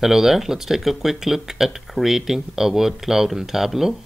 Hello there, let's take a quick look at creating a word cloud in Tableau.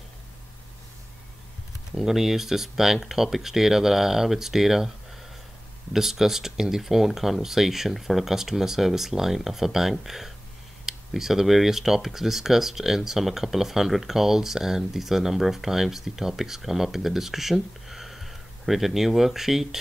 I'm going to use this bank topics data that I have. It's data discussed in the phone conversation for a customer service line of a bank. These are the various topics discussed in some a couple of hundred calls and these are the number of times the topics come up in the discussion. Create a new worksheet.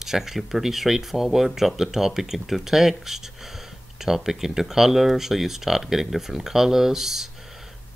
It's actually pretty straightforward. Drop the topic into text topic into color. So you start getting different colors.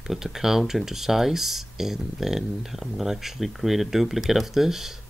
Put the count into size and then I'm gonna actually create a duplicate of this.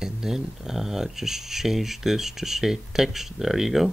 And then uh, just change this to say text. There you go.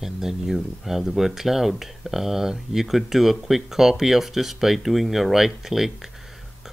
And then you have the word cloud. Uh, you could do a quick copy of this by doing a right click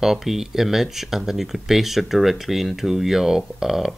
copy image and then you could paste it directly into your uh,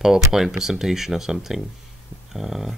PowerPoint presentation or something uh,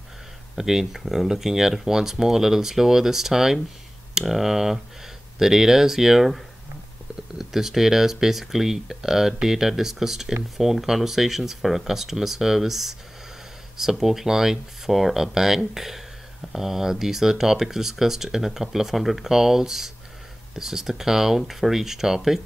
again looking at it once more a little slower this time. Uh, the data is here. This data is basically uh, data discussed in phone conversations for a customer service support line for a bank. Uh, these are the topics discussed in a couple of hundred calls. This is the count for each topic.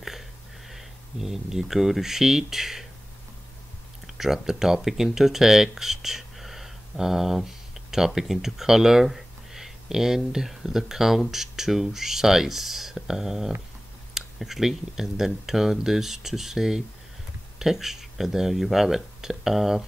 And you go to sheet drop the topic into text uh, topic into color and the count to size. Uh, actually and then turn this to say text. And there you have it. Uh,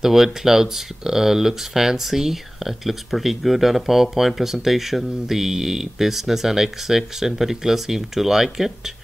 the word clouds uh, looks fancy. It looks pretty good on a PowerPoint presentation. The business and execs in particular seem to like it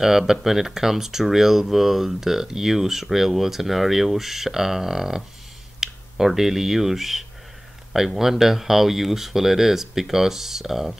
uh, but when it comes to real world uh, use real world scenarios uh, or daily use I wonder how useful it is because uh,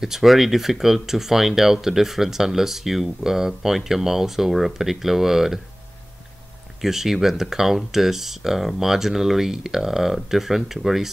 it's very difficult to find out the difference unless you uh, point your mouse over a particular word. You see when the count is uh, marginally different very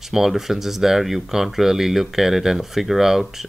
small differences there. You can't really look at it and figure out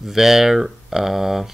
where uh,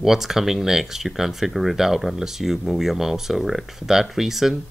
what's coming next? You can't figure it out unless you move your mouse over it. For that reason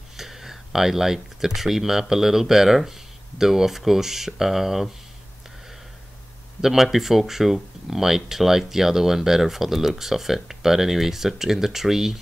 I like the tree map a little better though of course uh, there might be folks who might like the other one better for the looks of it. But anyway so in the tree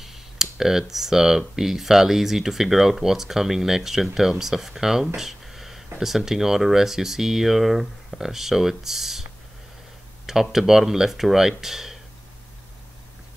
it's uh, be fairly easy to figure out what's coming next in terms of count. Descending order as you see here uh, so it's top to bottom left to right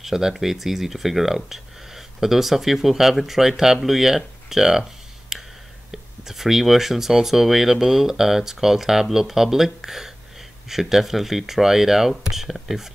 so that way it's easy to figure out. For those of you who haven't tried Tableau yet uh, the free version is also available. Uh, it's called Tableau Public. You should definitely try it out if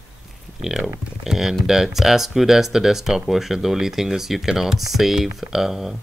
you know and uh, it's as good as the desktop version. The only thing is you cannot save uh,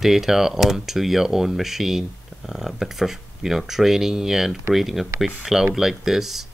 data onto your own machine. Uh, but for you know training and creating a quick cloud like this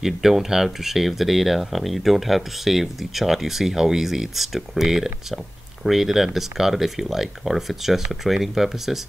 you don't have to save the data. I mean you don't have to save the chart. You see how easy it's to create it. So create it and discard it if you like or if it's just for training purposes.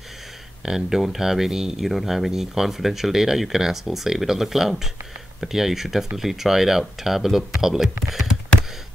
And don't have any you don't have any confidential data. You can as well save it on the cloud. But yeah you should definitely try it out. Tableau Public.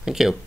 Thank you